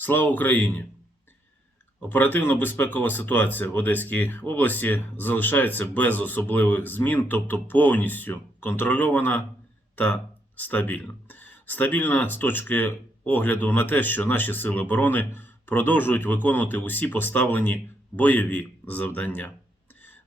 Слава Україні! Оперативно-безпекова ситуація в Одеській області залишається без особливих змін, тобто повністю контрольована та стабільна. Стабільна з точки огляду на те, що наші сили оборони продовжують виконувати усі поставлені бойові завдання.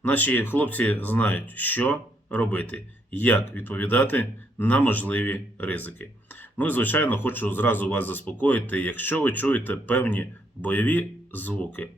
Наші хлопці знають, що робити, як відповідати на можливі ризики. Ну і звичайно, хочу зразу вас заспокоїти, якщо ви чуєте певні бойові звуки,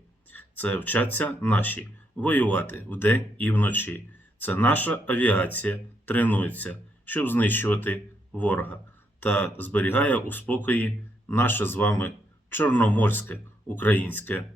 це вчаться наші воювати вдень і вночі. Це наша авіація тренується, щоб знищувати ворога та зберігає у спокої наше з вами чорноморське українське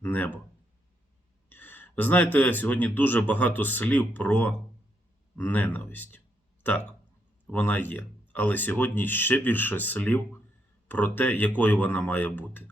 небо. Ви знаєте, сьогодні дуже багато слів про ненависть. Так, вона є. Але сьогодні ще більше слів про те, якою вона має бути.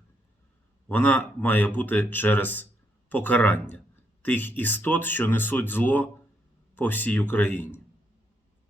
Вона має бути через покарання тих істот, що несуть зло по всій Україні.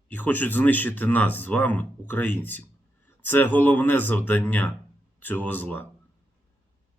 І хочуть знищити нас з вами, українців. Це головне завдання цього зла.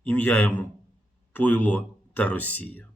Ім'я йому Пуйло та Росія.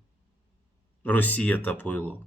Росія та Пуйло.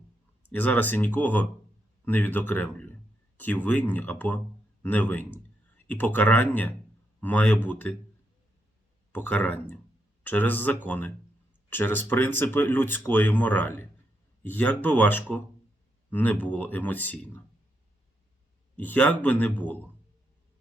І зараз я нікого не відокремлюю. Ті винні або невинні. І покарання має бути покаранням через закони, через принципи людської моралі. Як би важко не було емоційно. Як би не було,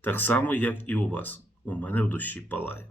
так само, як і у вас, у мене в душі палає.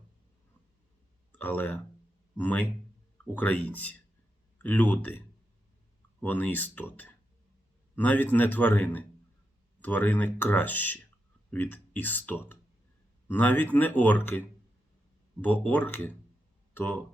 Але ми, українці, люди, вони істоти, навіть не тварини, тварини кращі від істот. Навіть не орки, бо орки то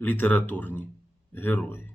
літературні герої.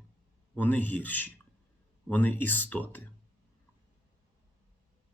Вони гірші, вони істоти,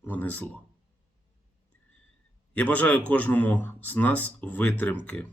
вони зло. Я бажаю кожному з нас витримки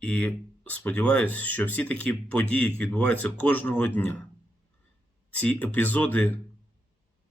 і сподіваюся, що всі такі події, які відбуваються кожного дня, ці епізоди,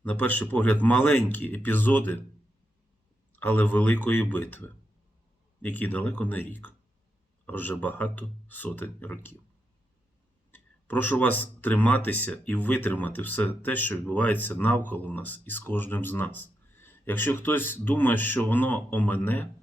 на перший погляд, маленькі епізоди але великої битви, які далеко не рік, а вже багато сотень років. Прошу вас триматися і витримати все те, що відбувається навколо нас і з кожним з нас. Якщо хтось думає, що воно омене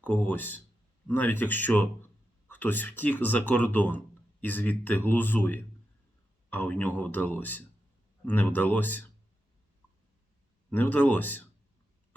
когось, навіть якщо хтось втік за кордон і звідти глузує, а у нього вдалося. Не вдалося. Не вдалося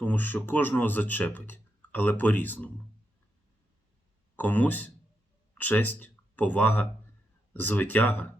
тому що кожного зачепить, але по-різному. Комусь честь, повага, звитяга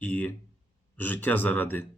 і життя заради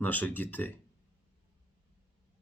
наших дітей.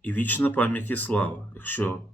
І вічна пам'ять і слава, якщо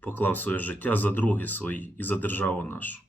поклав своє життя за другі свої і за державу нашу.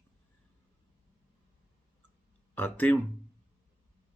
А тим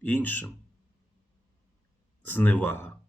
іншим зневага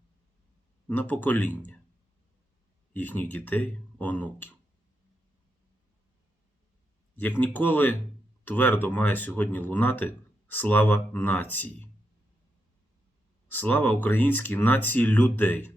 на покоління їхніх дітей, онуків. Як ніколи твердо має сьогодні лунати слава нації, слава українській нації людей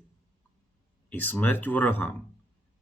і смерть ворогам,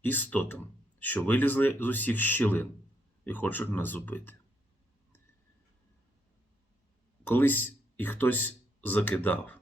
істотам, що вилізли з усіх щілин і хочуть нас зубити. Колись і хтось закидав,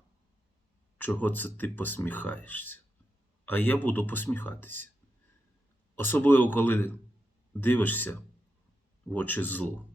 чого це ти посміхаєшся а я буду посміхатися. Особливо, коли дивишся в очі злу.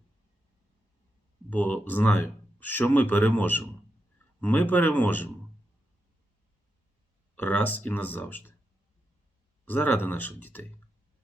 Бо знаю, що ми переможемо. Ми переможемо раз і назавжди. Заради наших дітей,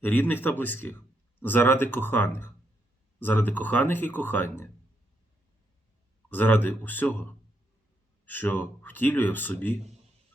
рідних та близьких, заради коханих, заради коханих і кохання, заради усього, що втілює в собі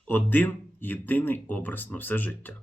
один єдиний образ на все життя,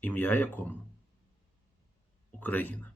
ім'я якому Україна.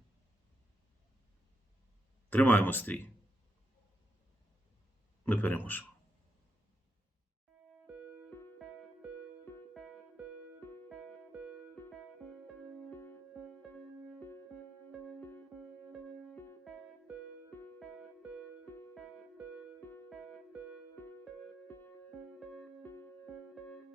Тримаємо стрій. Ми переможемо.